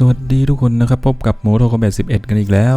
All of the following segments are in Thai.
สวัสดีทุกคนนะครับ พบกับโมโตคอมแบท11 กันอีกแล้ว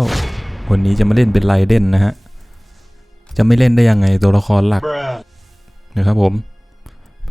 วันนี้จะมาเล่นเป็นไรเดนนะฮะ จะไม่เล่นได้ยังไงตัวละครหลักนะครับผม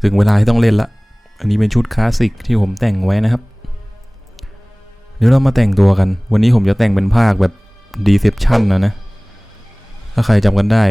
ถึงเวลาที่ต้องเล่นละ อันนี้เป็นชุดคลาสสิกที่ผมแต่งไว้นะครับ เดี๋ยวเรามาแต่งตัวกัน วันนี้ผมจะแต่งเป็นภาคแบบ Deception นะนะ ถ้าใครจำกันได้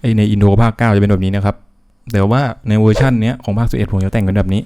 ไอในอินโทรภาค 9 จะเป็นแบบนี้นะครับ แต่ว่าในเวอร์ชันเนี้ยของภาค11ผมจะแต่งเป็นแบบนี้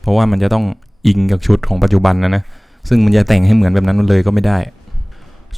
เพราะว่ามันจะต้อง อิงกับชุดของปัจจุบันนะนะ ซึ่งมันจะแต่งให้เหมือนแบบนั้นเลยก็ไม่ได้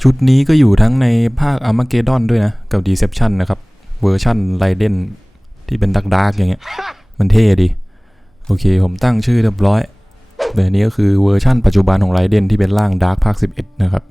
ชุดนี้ก็อยู่ทั้งในภาค Armageddon ด้วยนะ กับ Deception นะครับ เวอร์ชันไรเดนที่เป็นดักดาร์กอย่างเงี้ย มันเท่ดี โอเค ผมตั้งชื่อเรียบร้อยแต่อันนี้ก็คือเวอร์ชั่นปัจจุบันของไรเดนที่เป็นร่างดาร์กภาค 11 นะครับ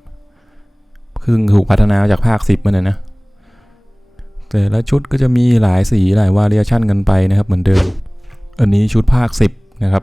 ซึ่งถูกพัฒนาจากภาค 10มันนะนะแต่ละชุดก็จะมีหลายสีหลายวาเรียชั่นกันไปนะครับเหมือนเดิม อันนี้ชุดภาค 10 นะครับ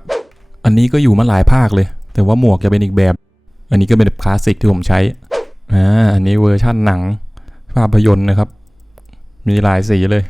อันนี้ก็อยู่มาหลายภาคเลย แต่ว่าหมวกจะเป็นอีกแบบ อันนี้ก็เป็นแบบคลาสสิกที่ผมใช้ อ่า อันนี้เวอร์ชั่นหนัง ภาพยนตร์นะครับ มีหลายสีเลย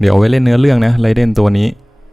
เดี๋ยวเอาไว้เล่นเนื้อเรื่องนะไรเดนตัวนี้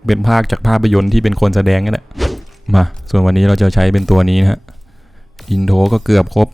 เป็นภาคจากภาพยนตร์ที่เป็นคนแสดงนั่นแหละ มา ส่วนวันนี้เราจะใช้เป็นตัวนี้นะฮะ อินโทรก็เกือบครบ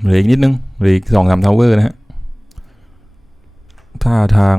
เหลืออีกนิดนึง เหลืออีกสองสามทาวเวอร์นะฮะ ท่าทาง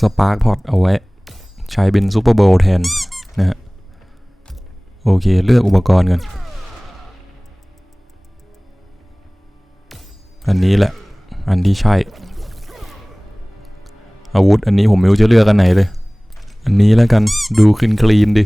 สปาร์คพอตเอาไว้ ใช้เป็นซูเปอร์โบว์แทน โอเค เลือกอุปกรณ์กันอันนี้แหละ อันที่ใช่ อาวุธอันนี้ผมไม่รู้จะเลือกอันไหนเลย อันนี้แล้วกันดูคลีนคลีนดิ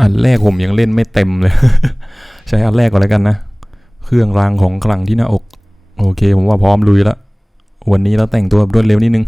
อันแรกผมยังเล่นไม่เต็มเลย ใช้อันแรกก่อนแล้วกันนะ เครื่องรางของขลังที่หน้าอก โอเค ผมว่าพร้อมลุยละ วันนี้เราแต่งตัวแบบรวดเร็วนิดนึง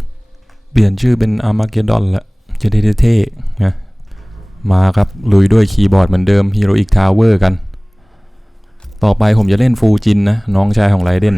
เปลี่ยนชื่อเป็นอาร์มาเกดอนละจะได้เท่ๆนะ มาครับ ลุยด้วยคีย์บอร์ดเหมือนเดิม Heroic Tower กัน ต่อไปผมจะเล่นฟูจินนะ น้องชายของไรเดน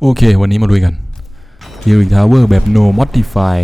โอเค วันนี้มาลุยกัน Heroic Tower แบบ no modify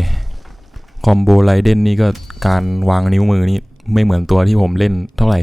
คอมโบไรเดนนี่ก็การวางนิ้วมือนี่ไม่เหมือนตัวที่ผมเล่นเท่าไหร่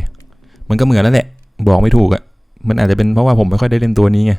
มันก็เหมือนนั่นแหละ บอกไม่ถูกอะ่ะ มันอาจจะเป็นเพราะว่าผมไม่ค่อยได้เล่นตัวนี้ไง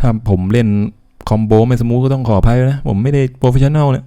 ถ้าผมเล่นคอมโบไม่สมูทก็ต้องขออภัยนะ ผมไม่ได้โปรเฟชชั่นแนลเนี่ย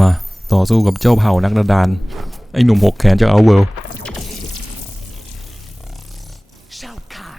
มาต่อสู้กับเจ้าเผ่านักดาดานไอ้หนุ่มหกแขนจากเอาเวล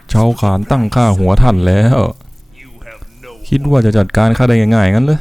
เช้าขานตั้งค่าหัวท่านแล้ว no คิดว่าจะจัดการข้าได้ง่ายๆงั้นเลย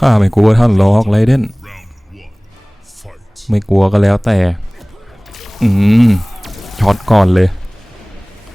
ข้าไม่กลัวท่านหรอกไรเดนไม่กลัวก็แล้วแต่ อืมช็อตก่อนเลย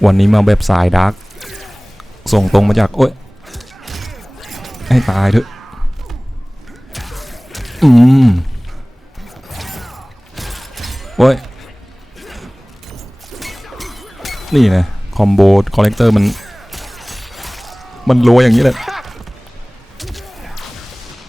วันนี้มาแบบสายดาร์กส่งตรงมาจาก โอ้ย ให้ตายเถอะ อืมโอ้ย นี่นะคอมโบคอลเลกเตอร์มัน มันรัวอย่างนี้เลย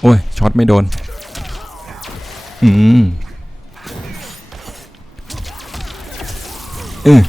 โอ้ย ช็อตไม่โดน อืมอือ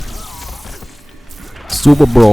ซูเปอร์โบร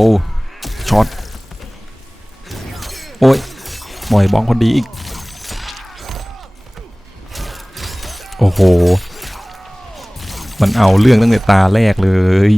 ช็อต โอ้ยหมอยบ้องคนดีอีก โอ้โห มันเอาเรื่องตั้งแต่ตาแรกเลย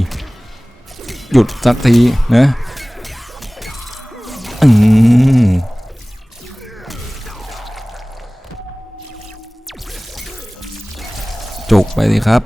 หยุดสักทีนะ อืมจุกไปสิครับ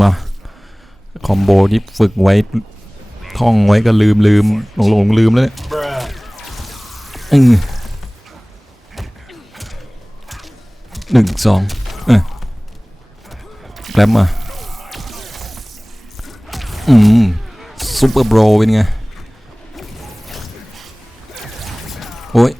มา คอมโบที่ฝึกไว้ท่องไว้ก็ลืมลืมหลงหลงลืมแล้วเนี่ย Bruh. อืม หนึ่งสองเออแกลบมาอืมซุปเปอร์โบรเป็นไง โอ้ย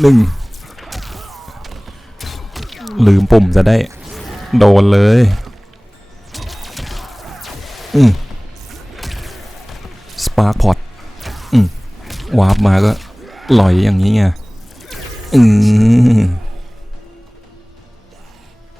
หนึ่งลืมปุ่มจะได้ โดนเลย อืมสปาร์คพอตอืมวาร์ปมาก็ลอยอย่างนี้ไง อืม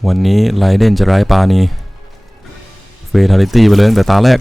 วันนี้ไรเดนจะไร้ปานีเฟทาลิตี้ไปเลยตั้งแต่ตาแรก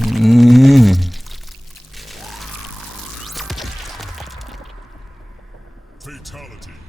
อืม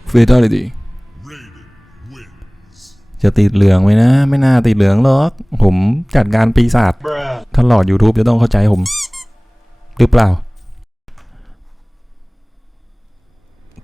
เฟทาลิตี้จะติดเหลืองไหมนะ ไม่น่าติดเหลืองหรอก ผมจัดการปีศาจถ้าหลอด YouTube จะต้องเข้าใจผม หรือเปล่า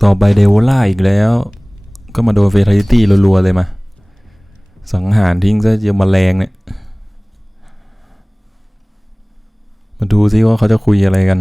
ต่อไปเดวล่าอีกแล้ว ก็มาโดนเฟท a ลิตี้รัวๆเลยมา สังหารทิ้งซะเยอะมาแรงเนี่ย มาดูซิว่าเขาจะคุยอะไรกัน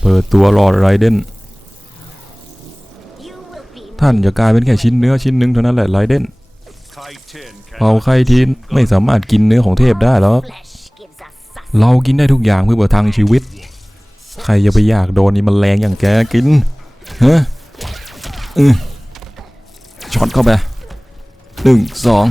เปิดตัวลอร์ดไรเดนท่านจะกลายเป็นแค่ชิ้นเนื้อชิ้นหนึ่งเท่านั้นแหละไรเดนเผา cannot ใครทีนไม่สามารถกินเนื้อของเทพได้หรอ เรากินได้ทุกอย่างเพื่อประทังชีวิต ใครจะไปอยากโดนนี่มันแรงอย่างแกกินฮะอือช็อตเข้าไปหนึ่งสอง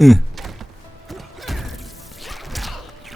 อือ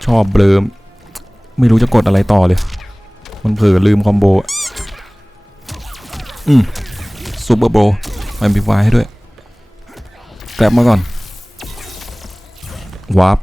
ชอบเบลมไม่รู้จะกดอะไรต่อเลย มันเผลอลืมคอมโบอืมซูเปอร์โบแอมพลิฟายให้ด้วยแกร็บมาก่อนวาร์ป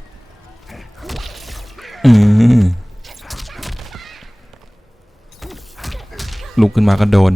อืมลุกขึ้นมาก็โดน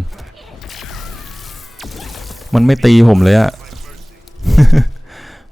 มันไม่ตีผมเลยอะ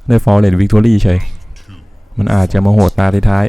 ได้ฟอร์เรนวิกตอรี่เฉย มันอาจจะมาโหดตาท้าย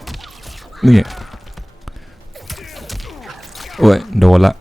ๆนี่โอ้ย โดนละ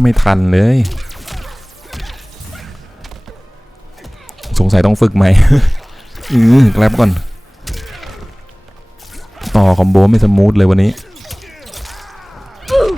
ไม่ทันเลย สงสัยต้องฝึกไหมอืมแกลบก่อน ต่อคอมโบไม่สมูทเลยวันนี้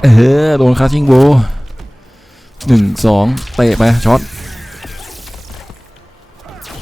เออโดนคาชิงโบหนึ่งสองเตะไปช็อต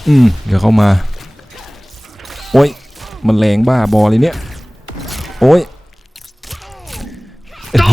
อืมเดี๋ยวเข้ามา โอ้ย มันแรงบ้าบอเลยเนี่ย โอ้ยเอ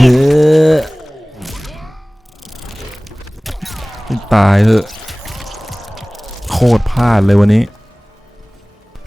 อตายเถอะ คตรพลาดเลยวันนี้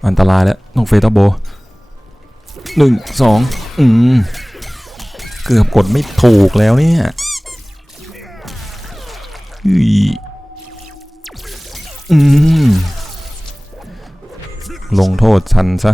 อันตรายแล้วต้องเฟตาโบหนึ่งสองอืมเกือบกดไม่ถูกแล้วเนี่ยอืมลงโทษฉันซะ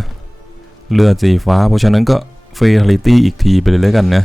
เลือดสีฟ้า เพราะฉะนั้นก็เฟท a ลิตี้อีกทีไปเลยแล้วกันนะ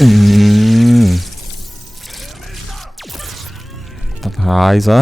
อืมตายซะ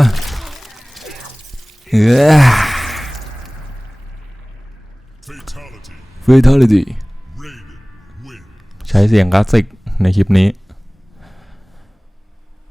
เออ fatality. เท a ลิตี้ใช้เสียงคลาสสิกในคลิปนี้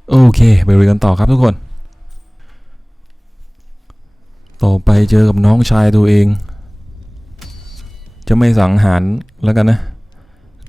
โอเค ไปลุยกันต่อครับทุกคน ต่อไปเจอกับน้องชายตัวเอง จะไม่สังหารแล้วกันนะ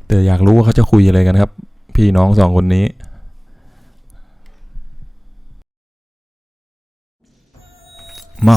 แต่อยากรู้ว่าเขาจะคุยอะไรกันครับ พี่น้องสองคนนี้ มา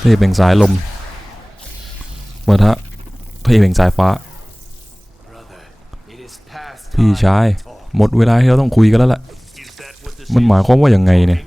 เทพแห่งสายลมมาทะเทพแห่งสายฟ้า It is past พี่ time ชาย to talk. หมดเวลาที่เราต้องคุยกันแล้วล่ะ Is that what this มันหมายความว่าอย่างไงเนี่ย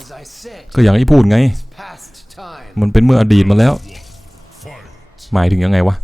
As I said, ก็อย่างที่พูดไง past time. มันเป็นเมื่ออดีตมาแล้ว fight? หมายถึงยังไงวะ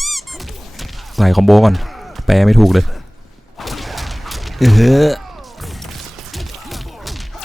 ใส่คอมโบก่อน แปลไม่ถูกเลย เออ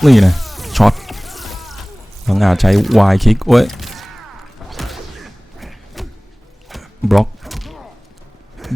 นี่นะช็อต บางอาจใช้วายคิกโอ้ยบล็อก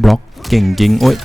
บล็อกเก่งจริงโอ้ย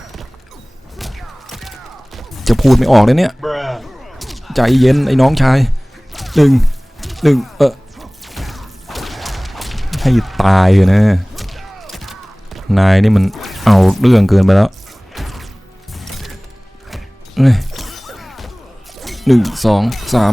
จะพูดไม่ออกเลยเนี่ย ใจเย็นไอ้น้องชายหนึ่งหนึ่งเออให้ตายเลยนะ นายนี่มันเอาเรื่องเกินไปแล้วหนึ่งสองสาม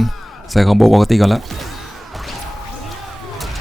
ใส่คอมโบปกติก่อนละ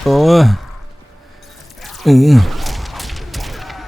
โอ้ยอือ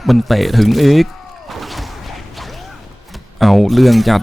มันเตะถึงอีก เอาเรื่องจัด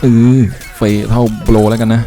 เออเฟเท่าโปรแล้วกันนะ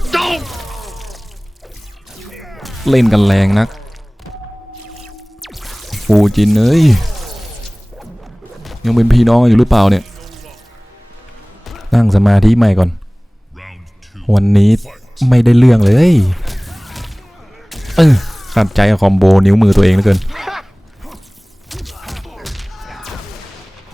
เล่นกันแรงนักฟูจินเอ้ย ยังเป็นพี่น้องอยู่หรือเปล่าเนี่ยตั้งสมาธิใหม่ก่อน วันนี้ไม่ได้เรื่องเลย เออ ขัดใจกับคอมโบนิ้วมือตัวเองเหลือเกิน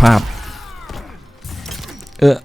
ภาพ เออ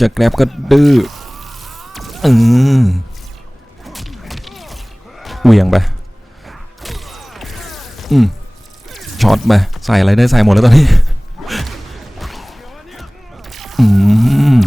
จะแกร็บก็ดื้อ อืมเหวี่ยงไป อืมช็อตไป ใส่อะไรได้ใส่หมดแล้วตอนนี้ อืม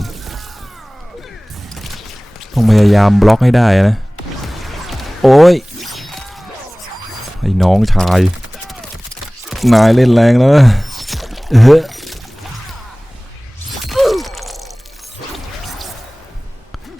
ต้องพยายามบล็อกให้ได้นะ โอ้ยไอ้น้องชาย นายเล่นแรงแล้วนะเออ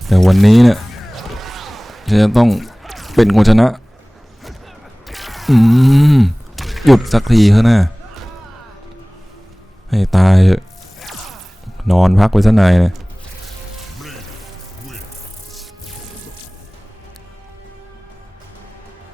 แต่วันนี้เนี่ยฉันจะต้องเป็นคนชนะ อืม หยุดสักทีเถอะนะให้ตายเถอะนอนพักไปสักหน่อยนะ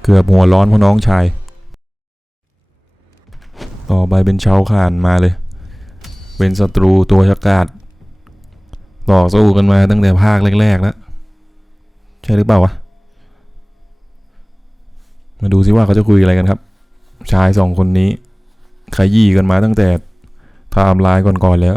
กือบหัวร้อนพราะน้องชาย ต่อไปเป็นชาวข่านมาเลย เป็นศัตรูตัวชะกาดต่อสู้กันมาตั้งแต่ภาคแรกๆแล้ว ใช่หรือเปล่าวะ มาดูซิว่าเขาจะคุยอะไรกันครับ ชายสองคนนี้ขยี้กันมาตั้งแต่ไทม์ไลน์ก่อนๆแล้ว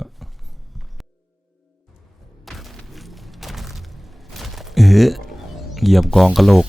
เออเหยียบกองกระโหลก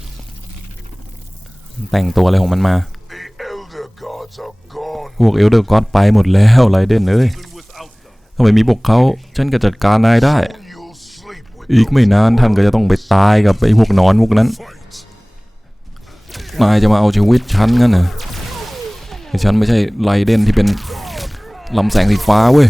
แต่งตัวอะไรของมันมา The Elder Gods are gone. พวกเอลเดอร์ก็อดไปหมดแล้วไรเดนเอ้ย Even without them, ทำไมมีพวกเขาฉันก็จัดการนายได้ you'll sleep with อีกไม่นานท่านก็จะต้องไปตายกับไอ้พวกหนอนพวกนั้น fight. นายจะมาเอาชีวิตฉันงั้นเหรอไอ้ฉันไม่ใช่ไรเดนที่เป็นลำแสงสีฟ้าเว้ย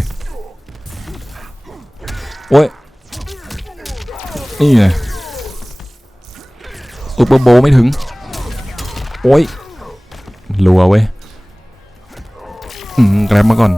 โอ้ย นี่ไงอุปเปอร์โบว์ไม่ถึง โอ้ยรัวเว้ยอืมแกรบมาก่อน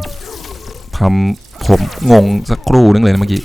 ทำผมงงสักครู่นึงเลยนะเมื่อกี้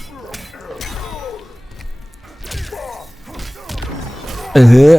เออ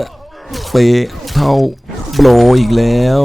เปเท่าโบรอีกแล้ว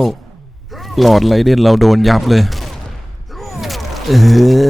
หลอดไรเด่นเราโดนยับเลย เอ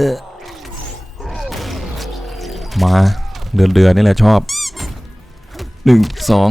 อ มา เดือดเดือดนี่แหละชอบหนึ่งสอง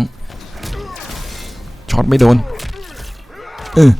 ช็อตไม่โดนเออ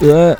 เออ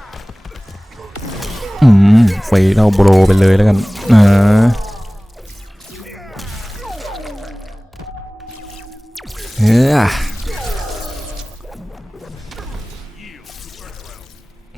อืมเฟยเราโบรไปเลยแล้วกันนะเออ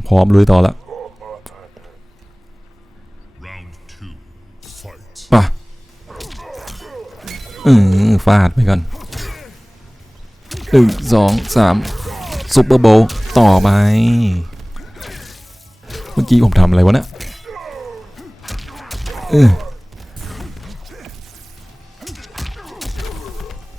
พร้อมลุยต่อแล้ว Round two, fight. ป่ะอืมฟาดไปก่อน หนึ่งสองสามซุปเปอร์โบว์ต่อไปเมื่อกี้ผมทำอะไรวะเนี่ยเออ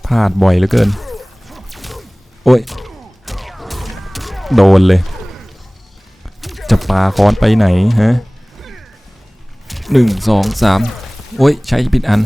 พลาดบ่อยเหลือเกิน โอ้ย โดนเลย จะปาคอนไปไหนฮะหนึ่งสองสามโอ้ย ใช้ผิดอัน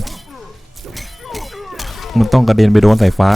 มันต้องกระเด็นไปโดนสายฟ้า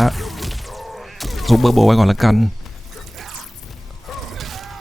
ซุปเปอร์โบไว้ก่อนละกัน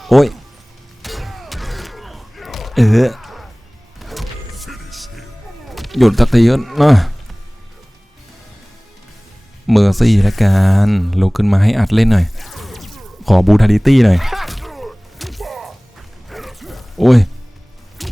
โอ้ย เออ หยุดสักทีเถอะนะเมอร์ซี่ละกันลุกขึ้นมาให้อัดเล่นหน่อย ขอบูทาริตี้หน่อย โอ้ย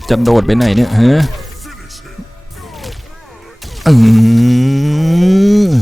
จะโดดไปไหนเนี่ยฮะอืม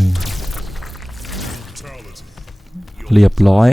เรียบร้อย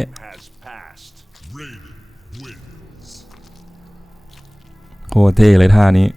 โคเท่เลยท่านี้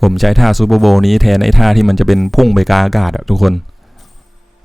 ผมใช้ท่าซูเปอร์โบนี้แทนไอ้ท่าที่มันจะเป็นพุ่งไปกาอากาศอะทุกคน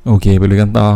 โอเคไปเลยกันต่อ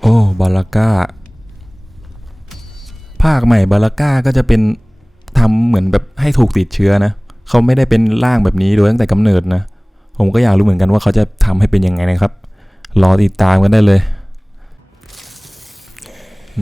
โอ้บาลาก้า ภาคใหม่บาลาก้าก็จะเป็นทำเหมือนแบบให้ถูกติดเชื้อนะ เขาไม่ได้เป็นร่างแบบนี้โดยตั้งแต่กำเนิดนะ ผมก็อยากรู้เหมือนกันว่าเขาจะทำให้เป็นยังไงนะครับ รอติดตามกันได้เลย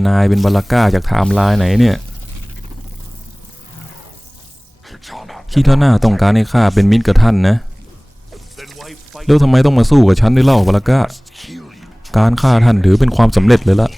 นายเป็นบาลาก้าจากไทม์ไลน์ไหนเนี่ยที่ท่าหน้าต้องการให้ข้าเป็นมิตรกับท่านนะ แล้วทำไมต้องมาสู้กับฉันด้วยเล่าบาลาก้า การฆ่าท่านถือเป็นความสำเร็จเลยละ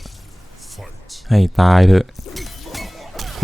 ให้ตายเถอะ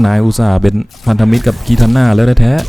นายอุตส่าห์เป็นพันธมิตรกับกีทาน่าแล้วแท้ๆ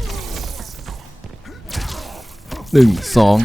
หนึ่งสอง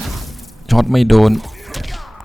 ช็อตไม่โดน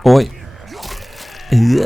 โอ้ย เออ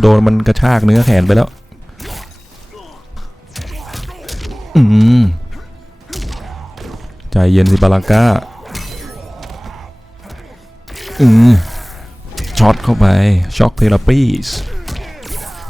โดนมันกระชากเนื้อแขนไปแล้ว อืม ใจเย็นสิบาลาก้า อืม ช็อตเข้าไป ช็อกเทราปีส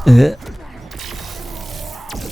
เออ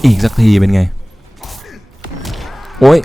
อีกสักทีเป็นไง โอ้ย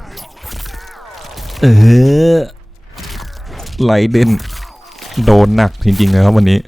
เออ ไหลเด่น โดนหนักจริงๆเลยครับวันนี้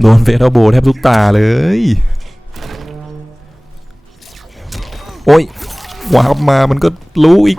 โดนเฟเธอร์โบแทบทุกตาเลย โอ้ยวาร์ปมามันก็รู้อีก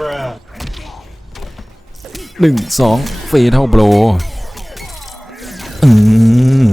หนึ่งสองเฟเธอร์โบอืม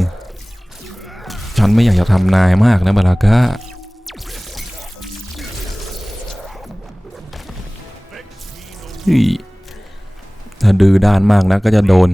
ฉันไม่อยากจะทำนายมากนะบาราก้าถ้าดื้อด้านมากนะก็จะโดน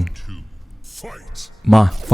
มาไฟ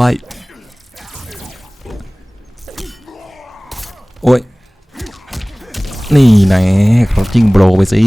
โอ้ย นี่แน่เขาจิ้งโบรไปสิ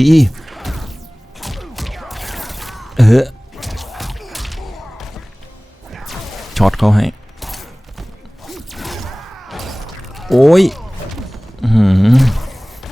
เออ ช็อตเขาให้ โอ้ยหื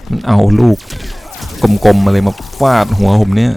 มันเอาลูกกลมๆมาเลยมาฟาดหัวผมเนี่ย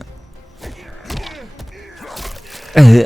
เออ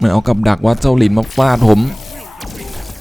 มันเอากับดักวัดเจ้าหลินมาฟาดผม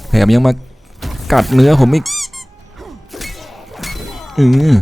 แถมยังมากัดเนื้อผมอีก อือ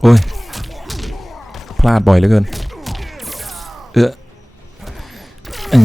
โอ้ย พลาดบ่อยเหลือเกิน เอออื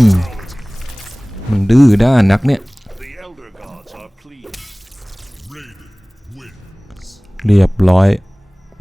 มมันดื้อด้านนักเนี่ย เรียบร้อย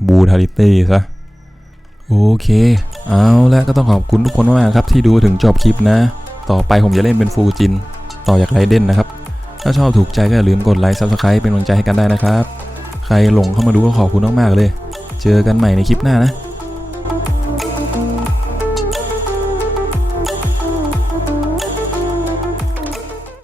บูทาริตี้ซะ โอเค เอาละก็ต้องขอบคุณทุกคนมากครับที่ดูถึงจบคลิปนะ ต่อไปผมจะเล่นเป็นฟูจิน ต่อจากไรเดนนะครับ ถ้าชอบถูกใจก็อย่าลืมกดไลค์ซับสไคร b ์เป็นกำลังใจให้กันได้นะครับ ใครหลงเข้ามาดูก็ขอบคุณมากๆเลย เจอกันใหม่ในคลิปหน้านะ